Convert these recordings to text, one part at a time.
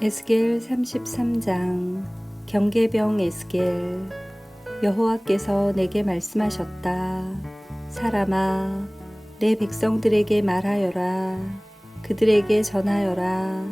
에스겔 33장 경계병 에스겔 여호와께서 내게 말씀하셨다. 사람아, 내 백성들에게 말하여라. 그들에게 전하여라.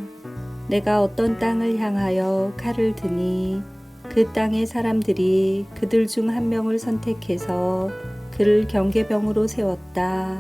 내가 어떤 땅을 향하여 칼을 드니 그 땅의 사람들이 그들 중 한 명을 선택해서 그를 경계병으로 세웠다.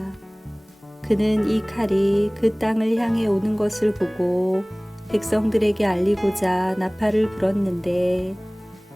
그는 이 칼이 그 땅을 향해 오는 것을 보고 백성들에게 알리고자 나팔을 불었는데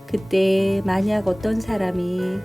그때 만약 어떤 사람이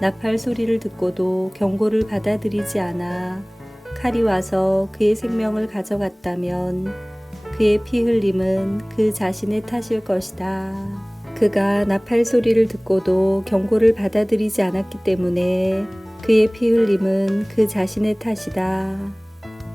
나팔 소리를 듣고도 경고를 받아들이지 않아 칼이 와서 그의 생명을 가져갔다면 그의 피 흘림은 그 자신의 탓일 것이다. 그가 나팔 소리를 듣고도 경고를 받아들이지 않았기 때문에 그의 피 흘림은 그 자신의 탓이다.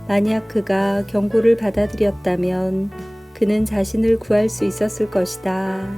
만약 그가 경고를 받아들였다면 그는 자신을 구할 수 있었을 것이다.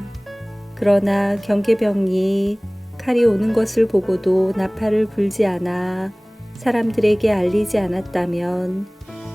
그러나 경계병이 칼이 오는 것을 보고도 나팔을 불지 않아 사람들에게 알리지 않았다면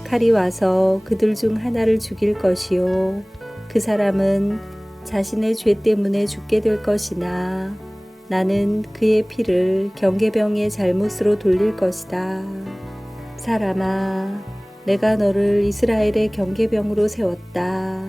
칼이 와서 그들 중 하나를 죽일 것이요. 그 사람은 자신의 죄 때문에 죽게 될 것이나 나는 그의 피를 경계병의 잘못으로 돌릴 것이다. 사람아, 내가 너를 이스라엘의 경계병으로 세웠다.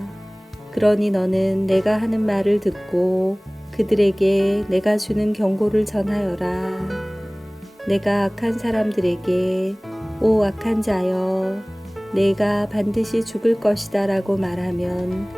그러니 너는 내가 하는 말을 듣고 그들에게 내가 주는 경고를 전하여라. 내가 악한 사람들에게 오 악한 자여 내가 반드시 죽을 것이다 라고 말하면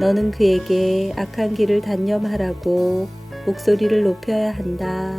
너는 그에게 악한 길을 단념하라고 목소리를 높여야 한다.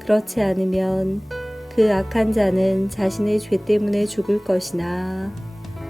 그렇지 않으면 그 악한 자는 자신의 죄 때문에 죽을 것이나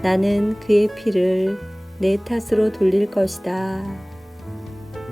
나는 그의 피를 내 탓으로 돌릴 것이다.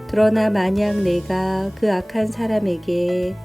그러나 만약 내가 그 악한 사람에게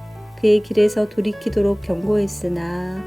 그의 길에서 돌이키도록 경고했으나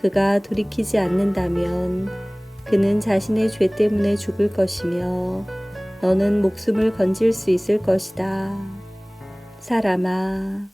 그가 돌이키지 않는다면 그는 자신의 죄 때문에 죽을 것이며 너는 목숨을 건질 수 있을 것이다. 사람아,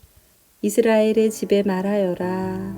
이스라엘의 집에 말하여라.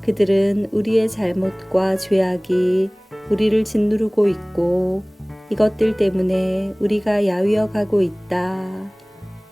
그들은 우리의 잘못과 죄악이 우리를 짓누르고 있고 이것들 때문에 우리가 야위어 가고 있다.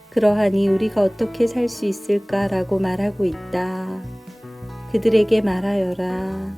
그러하니 우리가 어떻게 살 수 있을까라고 말하고 있다. 그들에게 말하여라.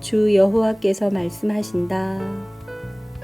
주 여호와께서 말씀하신다.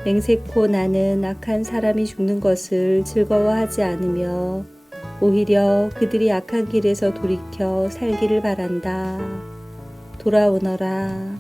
맹세코 나는 악한 사람이 죽는 것을 즐거워하지 않으며 오히려 그들이 악한 길에서 돌이켜 살기를 바란다. 돌아오너라.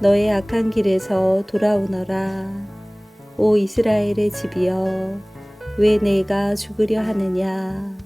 너의 악한 길에서 돌아오너라. 오 이스라엘의 집이여, 왜 내가 죽으려 하느냐?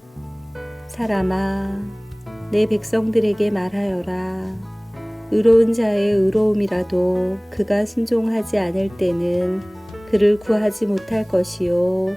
사람아, 내 백성들에게 말하여라. 의로운 자의 의로움이라도 그가 순종하지 않을 때는 그를 구하지 못할 것이요.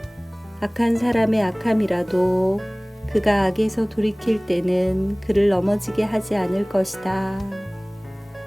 악한 사람의 악함이라도 그가 악에서 돌이킬 때는 그를 넘어지게 하지 않을 것이다.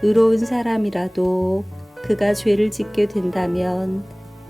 의로운 사람이라도 그가 죄를 짓게 된다면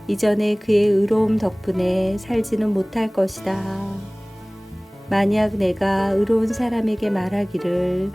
이전에 그의 의로움 덕분에 살지는 못할 것이다. 만약 내가 의로운 사람에게 말하기를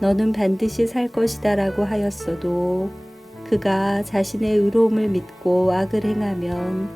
너는 반드시 살 것이다 라고 하였어도 그가 자신의 의로움을 믿고 악을 행하면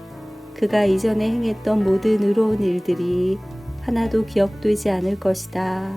그가 이전에 행했던 모든 의로운 일들이 하나도 기억되지 않을 것이다.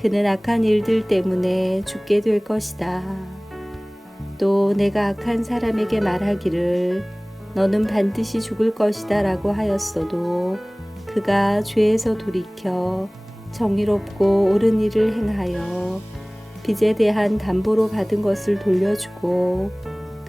그는 악한 일들 때문에 죽게 될 것이다. 또 내가 악한 사람에게 말하기를 너는 반드시 죽을 것이다 라고 하였어도 그가 죄에서 돌이켜 정의롭고 옳은 일을 행하여 빚에 대한 담보로 받은 것을 돌려주고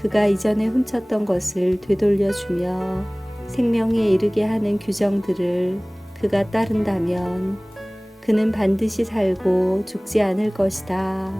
그가 이전에 훔쳤던 것을 되돌려주며 생명에 이르게 하는 규정들을 그가 따른다면 그는 반드시 살고 죽지 않을 것이다.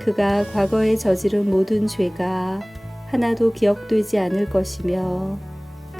그가 과거에 저지른 모든 죄가 하나도 기억되지 않을 것이며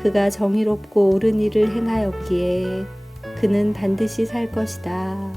그가 정의롭고 옳은 일을 행하였기에 그는 반드시 살 것이다.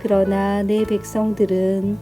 그러나 내 백성들은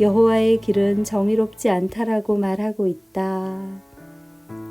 여호와의 길은 정의롭지 않다라고 말하고 있다.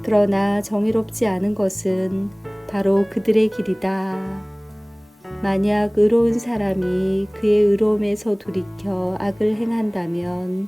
그러나 정의롭지 않은 것은 바로 그들의 길이다. 만약 의로운 사람이 그의 의로움에서 돌이켜 악을 행한다면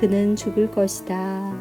그는 죽을 것이다.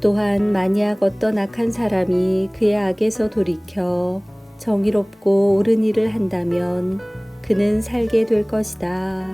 또한 만약 어떤 악한 사람이 그의 악에서 돌이켜 정의롭고 옳은 일을 한다면 그는 살게 될 것이다.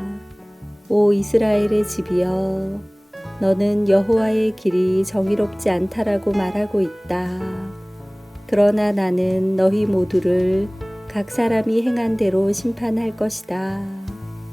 오 이스라엘의 집이여 너는 여호와의 길이 정의롭지 않다라고 말하고 있다. 그러나 나는 너희 모두를 각 사람이 행한 대로 심판할 것이다.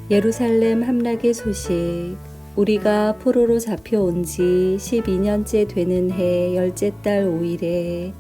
예루살렘 함락의 소식 우리가 포로로 잡혀온 지 12년째 되는 해 열째 달 5일에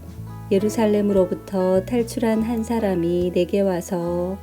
예루살렘으로부터 탈출한 한 사람이 내게 와서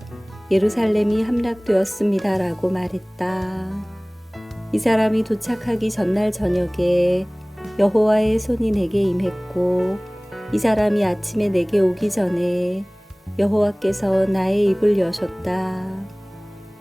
예루살렘이 함락되었습니다라고 말했다. 이 사람이 도착하기 전날 저녁에 여호와의 손이 내게 임했고 이 사람이 아침에 내게 오기 전에 여호와께서 나의 입을 여셨다.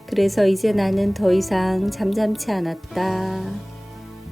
그래서 이제 나는 더 이상 잠잠치 않았다.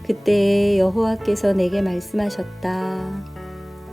그때 여호와께서 내게 말씀하셨다.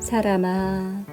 사람아,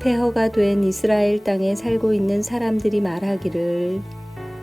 폐허가 된 이스라엘 땅에 살고 있는 사람들이 말하기를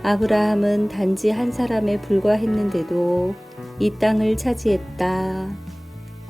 아브라함은 단지 한 사람에 불과했는데도 이 땅을 차지했다.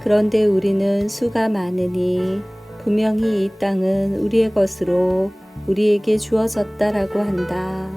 그런데 우리는 수가 많으니 분명히 이 땅은 우리의 것으로 우리에게 주어졌다라고 한다.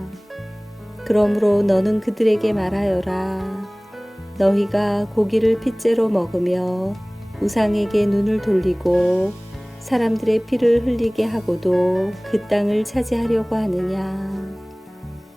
그러므로 너는 그들에게 말하여라. 너희가 고기를 핏째로 먹으며 우상에게 눈을 돌리고 사람들의 피를 흘리게 하고도 그 땅을 차지하려고 하느냐.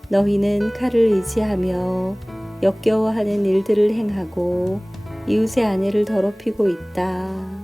너희는 칼을 의지하며 역겨워하는 일들을 행하고 이웃의 아내를 더럽히고 있다.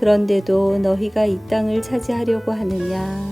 그런데도 너희가 이 땅을 차지하려고 하느냐.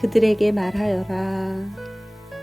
그들에게 말하여라.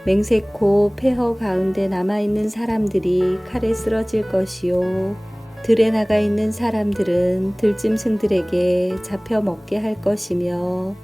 맹세코 폐허 가운데 남아있는 사람들이 칼에 쓰러질 것이요. 들에 나가 있는 사람들은 들짐승들에게 잡혀 먹게 할 것이며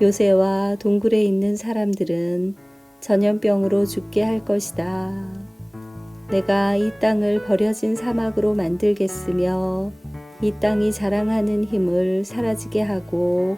요새와 동굴에 있는 사람들은 전염병으로 죽게 할 것이다. 내가 이 땅을 버려진 사막으로 만들겠으며 이 땅이 자랑하는 힘을 사라지게 하고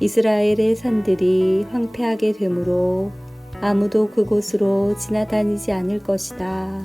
이스라엘의 산들이 황폐하게 되므로 아무도 그곳으로 지나다니지 않을 것이다.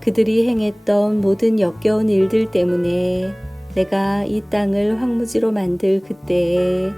그들이 행했던 모든 역겨운 일들 때문에 내가 이 땅을 황무지로 만들 그때에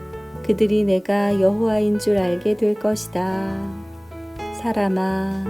그들이 내가 여호와인 줄 알게 될 것이다. 사람아,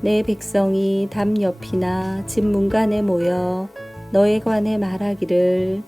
내 백성이 담 옆이나 집 문간에 모여 너에 관해 말하기를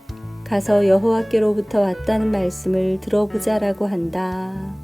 가서 여호와께로부터 왔다는 말씀을 들어보자라고 한다.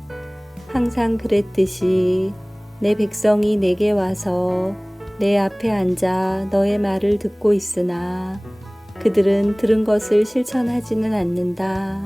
항상 그랬듯이 내 백성이 내게 와서 내 앞에 앉아 너의 말을 듣고 있으나 그들은 들은 것을 실천하지는 않는다.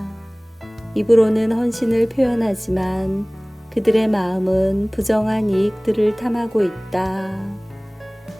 입으로는 헌신을 표현하지만 그들의 마음은 부정한 이익들을 탐하고 있다.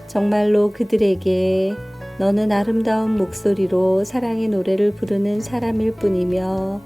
정말로 그들에게 너는 아름다운 목소리로 사랑의 노래를 부르는 사람일 뿐이며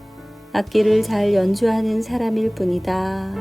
악기를 잘 연주하는 사람일 뿐이다.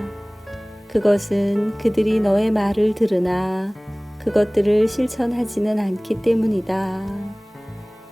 그것은 그들이 너의 말을 들으나 그것들을 실천하지는 않기 때문이다.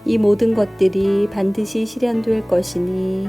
이 모든 것들이 반드시 실현될 것이니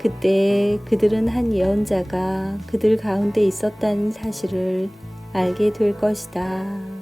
그때 그들은 한 예언자가 그들 가운데 있었다는 사실을 알게 될 것이다.